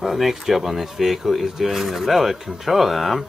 Well, the next job on this vehicle is doing the lower control arm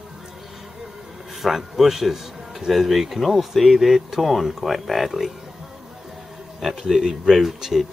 front bushes because as we can all see they're torn quite badly. Absolutely rooted.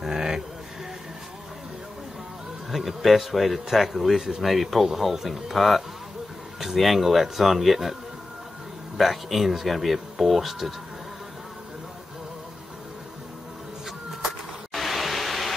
So I think the best way to tackle this is maybe pull the whole thing apart because the angle that's on getting it back in is going to be a borsted.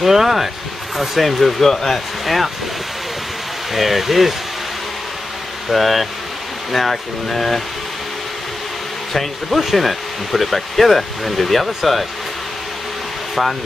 Alright, I seem to have got that out. There it is. So now I can uh, change the bush in it and put it back together and then do the other side. Fun.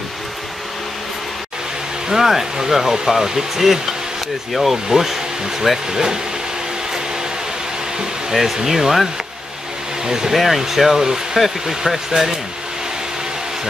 Right, I've got a whole pile of bits here. There's the old bush, what's left of it. There's the new one. There's the bearing shell, it'll perfectly press that in. So,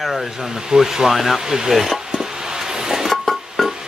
arrows on the bush line up with the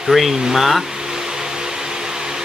green mark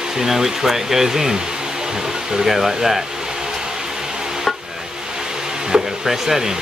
so you know which way it goes in. Got to go like that. Now I've got to press that in.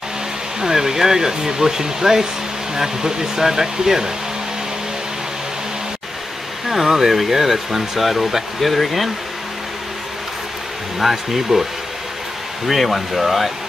Oh, there we go, got a new bush in place. Now I can put this side back together. Oh, well, there we go, that's one side all back together again. Nice new bush. The rear one's alright.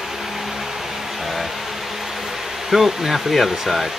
Cool, now for the other side.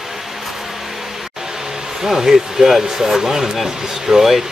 Well, here's the driver's side one, and that's destroyed.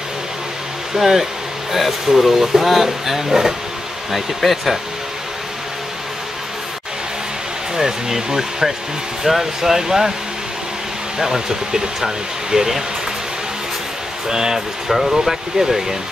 So, let's pull it all apart and make it better. There's the new bush pressed into the driver's side one. That one took a bit of tonnage to get in. So now just throw it all back together again.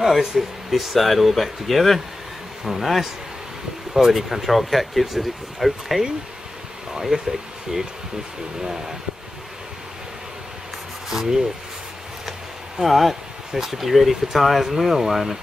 Oh, this is this side all back together. Oh, nice. Quality control cat gives it okay. Oh, you're so cute. Yeah. Yeah. Alright, so it should be ready for tyres and wheel alignment.